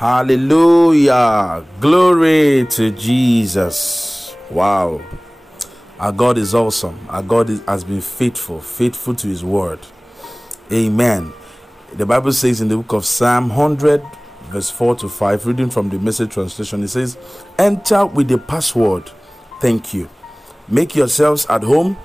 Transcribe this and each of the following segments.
Hallelujah. Glory to Jesus. Wow. Our God is awesome. Our God is, has been faithful, faithful to his word. Amen. The Bible says in the book of Psalm 100, verse 4 to 5, reading from the message translation, it says, Enter with the password, thank you. Make yourselves at home,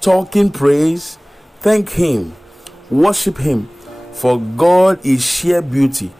talk in praise, thank Him, worship Him, for God is sheer beauty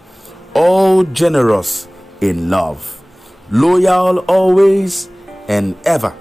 all generous in love, loyal always and ever.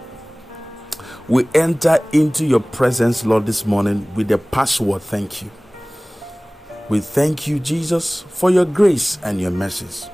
We enter into your presence, Lord, this morning with a password thank you. We thank you, Jesus, for your grace and your mercies.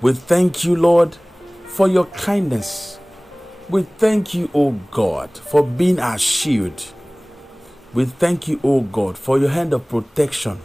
We thank you, Lord, for your kindness. We thank you, O God, for being our shield. We thank you, O God, for your hand of protection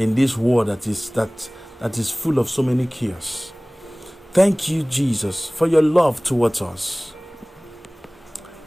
in this world that is that that is full of so many chaos. Thank you, Jesus, for your love towards us.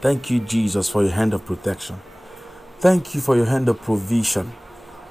Thank you, Jesus, for your hand of protection. Thank you for your hand of provision.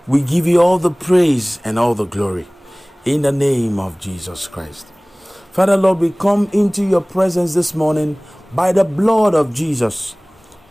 We give you all the praise and all the glory in the name of Jesus Christ. Father, Lord, we come into your presence this morning by the blood of Jesus.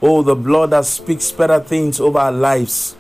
Oh, the blood that speaks better things over our lives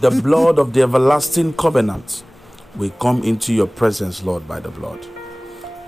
the blood of the everlasting covenant. We come into your presence, Lord, by the blood.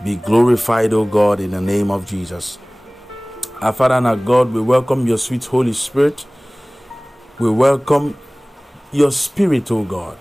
Be glorified, O God, in the name of Jesus. Our Father and our God, we welcome your sweet Holy Spirit. We welcome your Spirit, O God.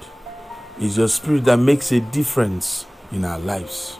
It's your Spirit that makes a difference in our lives.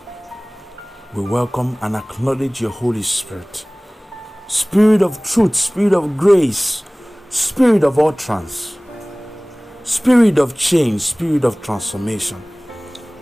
We welcome and acknowledge your Holy Spirit. Spirit of truth, Spirit of grace, Spirit of utterance Spirit of change, Spirit of transformation,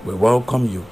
we welcome you.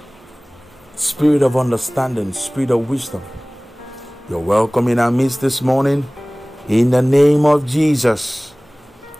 Spirit of understanding, Spirit of wisdom, you're welcome in our midst this morning. In the name of Jesus.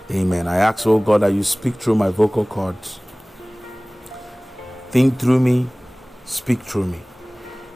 Amen. I ask, oh God, that you speak through my vocal cords. Think through me, speak through me.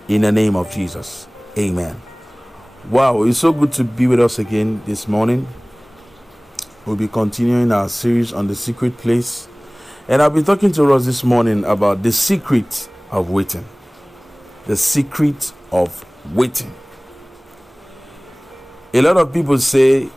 In the name of Jesus. Amen. Wow, it's so good to be with us again this morning. We'll be continuing our series on the secret place. And I'll be talking to us this morning about the secret of waiting. The secret of waiting. A lot of people say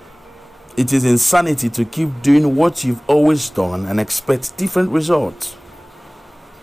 it is insanity to keep doing what you've always done and expect different results.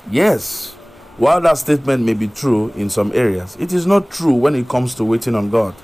Yes, while that statement may be true in some areas, it is not true when it comes to waiting on God.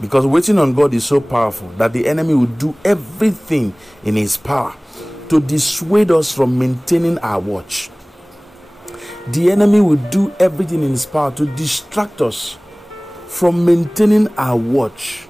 Because waiting on God is so powerful that the enemy will do everything in his power to dissuade us from maintaining our watch. The enemy will do everything in his power to distract us from maintaining our watch.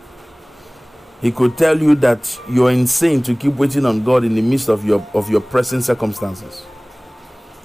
He could tell you that you're insane to keep waiting on God in the midst of your of your present circumstances.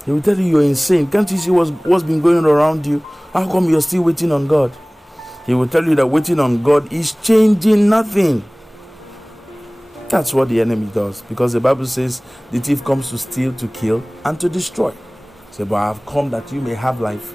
He will tell you you're insane. Can't you see what's, what's been going around you? How come you're still waiting on God? He will tell you that waiting on God is changing nothing. That's what the enemy does because the Bible says the thief comes to steal, to kill, and to destroy. Say, but I have come that you may have life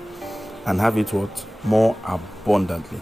and have it what? More abundantly.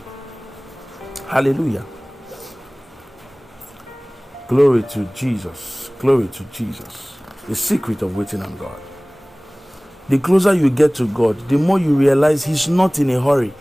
Hallelujah. Glory to Jesus. Glory to Jesus. The secret of waiting on God. The closer you get to God, the more you realize He's not in a hurry.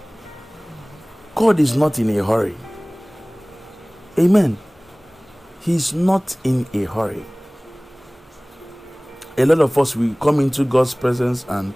God is not in a hurry. Amen. He's not in a hurry. A lot of us, we come into God's presence and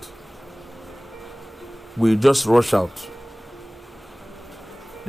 we just rush out.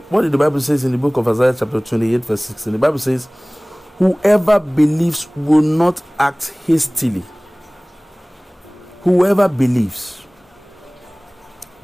What did the Bible says in the book of Isaiah chapter 28 verse 16? The Bible says, whoever believes will not act hastily. Whoever believes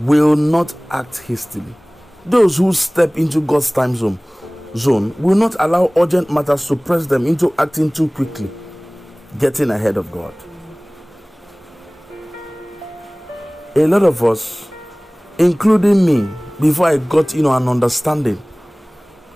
will not act hastily. Those who step into God's time zone, zone will not allow urgent matters to press them into acting too quickly, getting ahead of God. A lot of us, including me, before I got you know an understanding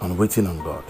on waiting on God.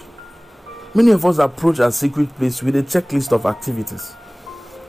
Many of us approach our secret place with a checklist of activities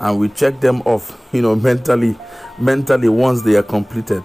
and we check them off, you know, mentally, mentally once they are completed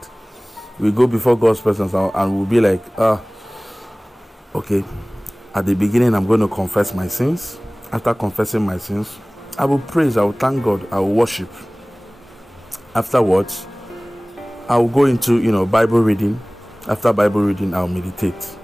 we go before God's presence and we'll be like, ah, okay, at the beginning, I'm going to confess my sins. After confessing my sins, I will praise, I will thank God, I will worship. Afterwards, I'll go into you know Bible reading. After Bible reading, I'll meditate.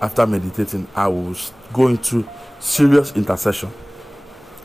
After meditating, I will go into serious intercession.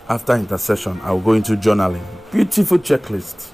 After intercession, I'll go into journaling. Beautiful checklist.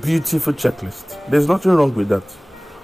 Beautiful checklist. There's nothing wrong with that.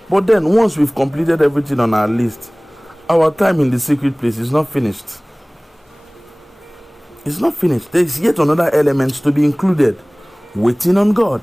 But then, once we've completed everything on our list, our time in the secret place is not finished. It's not finished. There's yet another element to be included waiting on God.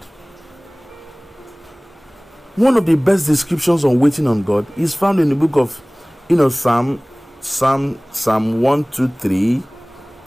One of the best descriptions on waiting on God is found in the book of, you know, Psalm, Psalm, Psalm 1, 2, 3,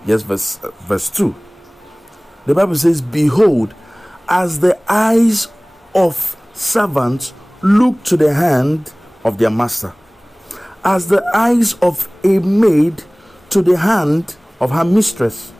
yes, verse, verse 2. The Bible says, Behold, as the eyes of servants look to the hand of their master, as the eyes of a maid to the hand of her mistress,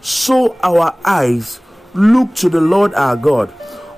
so our eyes look to the Lord our God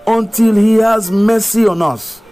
until he has mercy on us.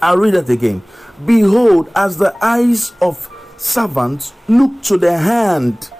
I'll read it again. Behold, as the eyes of servants look to the hand,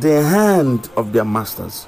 the hand of their masters,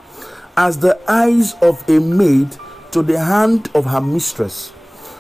as the eyes of a maid to the hand of her mistress,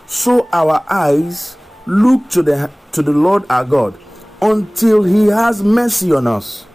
so our eyes look to the to the Lord our God until he has mercy on us.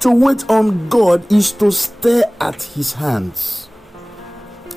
To wait on God is to stare at his hands.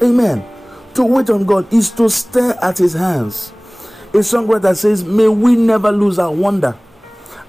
Amen. To wait on God is to stare at his hands. A songwriter says, May we never lose our wonder.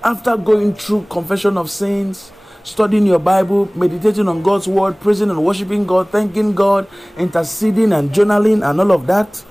After going through confession of sins, studying your Bible, meditating on God's word, praising and worshiping God, thanking God, interceding and journaling, and all of that,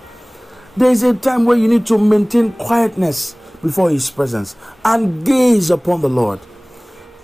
there is a time where you need to maintain quietness before His presence and gaze upon the Lord.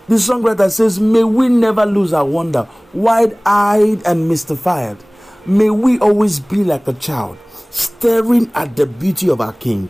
The songwriter says, May we never lose our wonder, wide eyed and mystified. May we always be like a child, staring at the beauty of our King.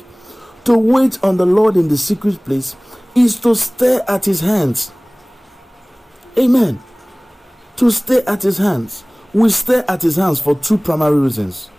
To wait on the Lord in the secret place is to stare at His hands. Amen. To stay at His hands. We stay at His hands for two primary reasons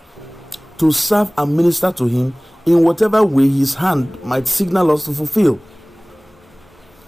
to serve and minister to Him in whatever way His hand might signal us to fulfill.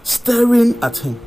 Staring at Him.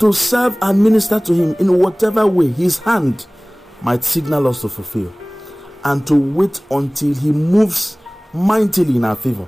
To serve and minister to Him in whatever way His hand might signal us to fulfill. And to wait until He moves mightily in our favor.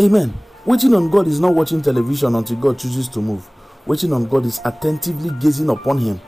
Amen. Waiting on God is not watching television until God chooses to move. Waiting on God is attentively gazing upon Him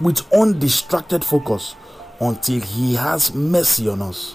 with undistracted focus until He has mercy on us.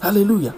Hallelujah.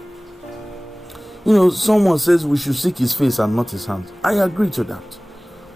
You know, someone says we should seek His face and not His hand. I agree to that.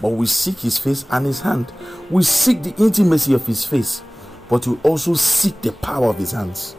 But we seek His face and His hand. We seek the intimacy of His face, but we also seek the power of His hands.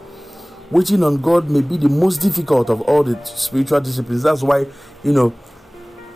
Waiting on God may be the most difficult of all the spiritual disciplines. That's why, you know,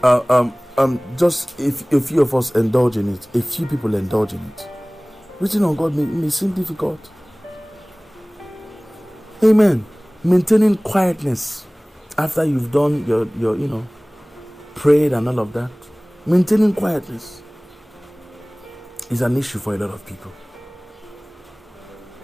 uh, um, um, just if a few of us indulge in it, a few people indulge in it. Waiting on God may, may seem difficult. Amen. Maintaining quietness after you've done your, your, you know, prayed and all of that. Maintaining quietness is an issue for a lot of people.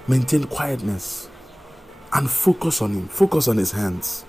Maintain quietness and focus on Him. Focus on His hands.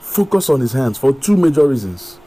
Focus on His hands for two major reasons.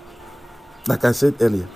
Like I said earlier,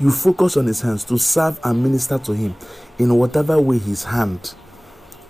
you focus on His hands to serve and minister to Him in whatever way His hand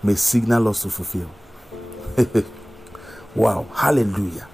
may signal us to fulfill. wow, hallelujah.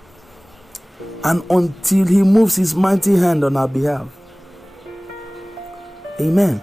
And until He moves His mighty hand on our behalf. Amen.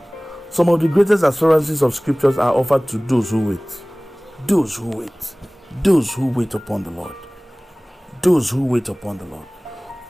Some of the greatest assurances of scriptures are offered to those who wait. Those who wait. Those who wait upon the Lord. Those who wait upon the Lord.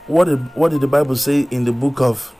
What did, what did the Bible say in the book of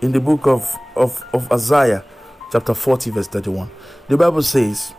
in the book of, of, of Isaiah, chapter 40, verse 31? The Bible says,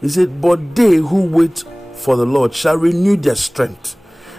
He said, But they who wait for the Lord shall renew their strength.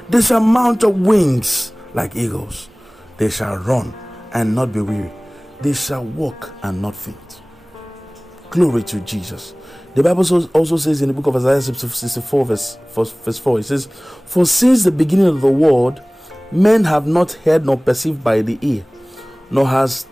They shall mount up wings like eagles. They shall run and not be weary. They shall walk and not faint. Glory to Jesus. The Bible also says in the book of Isaiah 64, verse, verse 4, it says, For since the beginning of the world, men have not heard nor perceived by the ear, nor has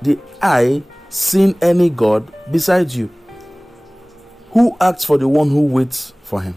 the eye seen any God besides you, who acts for the one who waits for him.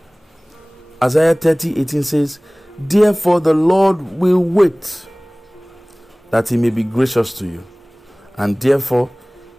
Isaiah 30, 18 says, Therefore the Lord will wait that he may be gracious to you, and therefore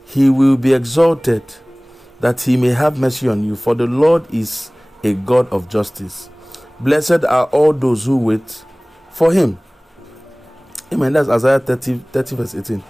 he will be exalted, that he may have mercy on you. For the Lord is a God of justice. Blessed are all those who wait for him. Amen. That's Isaiah 30, 30 verse 18.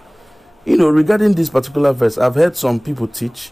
You know, regarding this particular verse, I've heard some people teach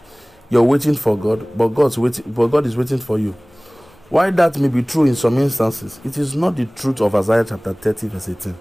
you're waiting for God, but God's waiting, but God is waiting for you. While that may be true in some instances, it is not the truth of Isaiah chapter 30, verse 18.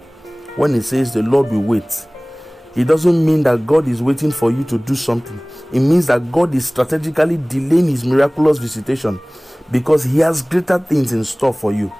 When it says the Lord will wait, it doesn't mean that God is waiting for you to do something. It means that God is strategically delaying his miraculous visitation because he has greater things in store for you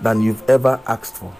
than you've ever asked for.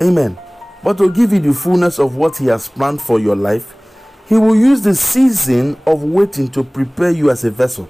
Amen. But to give you the fullness of what he has planned for your life, he will use the season of waiting to prepare you as a vessel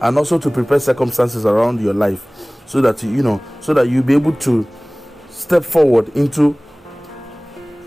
and also to prepare circumstances around your life so that you know so that you'll be able to step forward into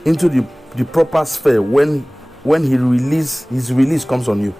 into the, the proper sphere when when he release his release comes on you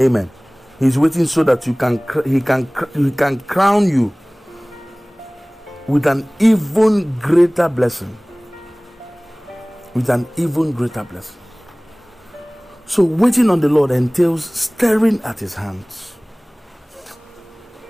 amen he's waiting so that you can he can he can crown you with an even greater blessing with an even greater blessing so waiting on the Lord entails staring at his hands.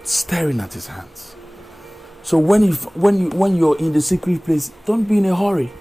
Staring at his hands. So when you when you when you're in the secret place, don't be in a hurry.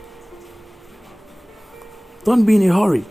Don't be in a hurry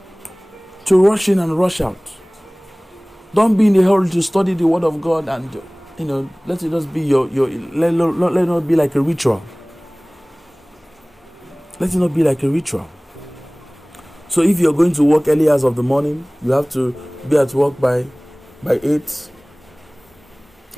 to rush in and rush out. Don't be in a hurry to study the word of God and you know let it just be your your let, let, let it not be like a ritual. Let it not be like a ritual. So if you're going to work early hours of the morning, you have to be at work by by eight,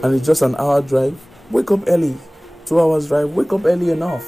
and it's just an hour drive. Wake up early, two hours drive. Wake up early enough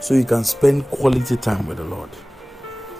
so you can spend quality time with the Lord.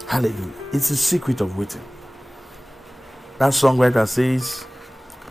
Hallelujah! It's the secret of waiting. That songwriter says,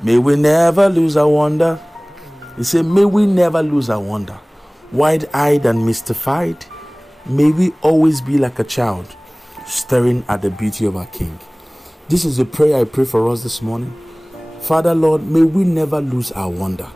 "May we never lose our wonder." He said, "May we never lose our wonder." Wide-eyed and mystified, may we always be like a child staring at the beauty of our King. This is the prayer I pray for us this morning. Father Lord, may we never lose our wonder.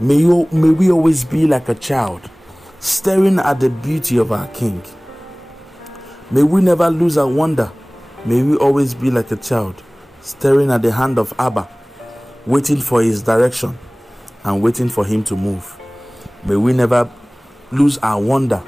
May, you, may we always be like a child, staring at the beauty of our King. May we never lose our wonder. May we always be like a child, staring at the hand of Abba, waiting for his direction and waiting for him to move. May we never lose our wonder.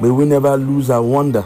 May we never lose our wonder.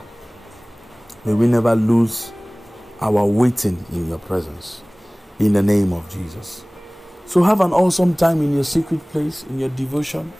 May we never lose our waiting in your presence. In the name of Jesus. So have an awesome time in your secret place, in your devotion.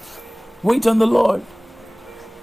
Wait on the Lord.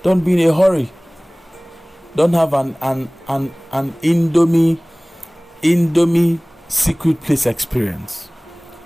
Don't be in a hurry. Don't have an an an, an Indomie Indomie secret place experience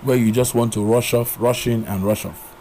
where you just want to rush off, rush in and rush off.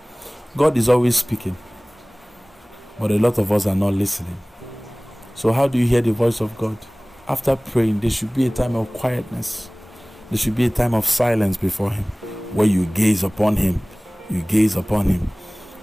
God is always speaking. But a lot of us are not listening. So, how do you hear the voice of God? After praying, there should be a time of quietness. There should be a time of silence before Him where you gaze upon Him. You gaze upon Him.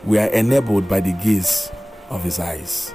We are enabled by the gaze of His eyes.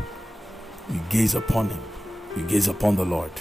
You gaze upon Him. You gaze upon the Lord.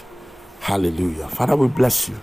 Hallelujah. Father, we bless you.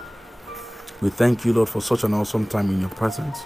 We thank you, Lord, for such an awesome time in your presence.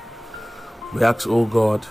We ask, oh God,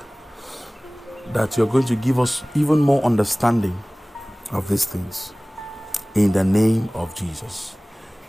that you're going to give us even more understanding of these things in the name of Jesus.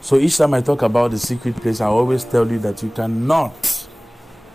So each time I talk about the secret place, I always tell you that you cannot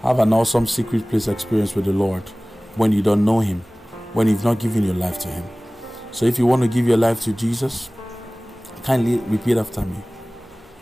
have an awesome secret place experience with the Lord when you don't know Him, when you've not given your life to Him. So if you want to give your life to Jesus, kindly repeat after me.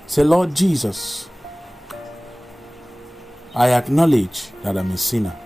Say, Lord Jesus, I acknowledge that I'm a sinner.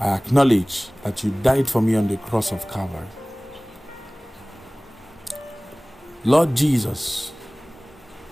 I acknowledge that you died for me on the cross of Calvary. Lord Jesus,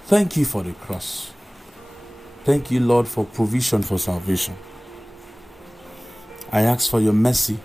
thank you for the cross. Thank you, Lord, for provision for salvation. I ask for your mercy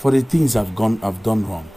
for the things I've gone I've done wrong.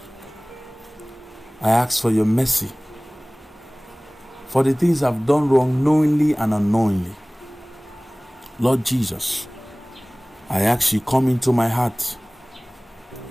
I ask for your mercy for the things I've done wrong knowingly and unknowingly. Lord Jesus, I ask you come into my heart.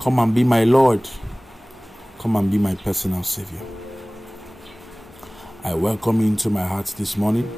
Come and be my Lord Come and be my personal Savior. I welcome you into my heart this morning.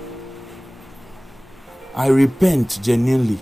I repent genuinely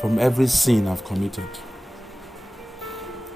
from every sin I've committed.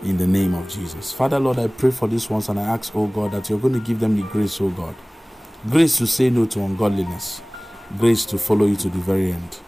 In the name of Jesus. Father, Lord, I pray for these ones and I ask, oh God, that you're going to give them the grace, oh God. Grace to say no to ungodliness, grace to follow you to the very end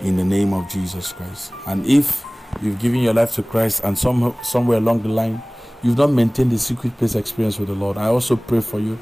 in the name of Jesus Christ. And if you've given your life to Christ and some, somewhere along the line you've not maintained the secret place experience with the Lord, I also pray for you.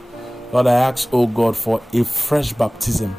Lord, I ask, oh God, for a fresh baptism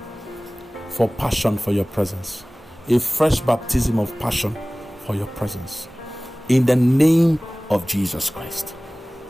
for passion for your presence, a fresh baptism of passion for your presence. In the name of Jesus Christ.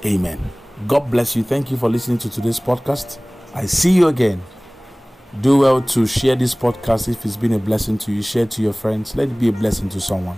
Amen. God bless you. Thank you for listening to today's podcast. I see you again. Do well to share this podcast if it's been a blessing to you. Share to your friends. Let it be a blessing to someone.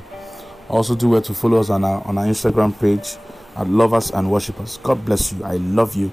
Also, do well to follow us on our on our Instagram page at Lovers and Worshippers. God bless you. I love you.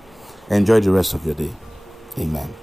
Enjoy the rest of your day. Amen.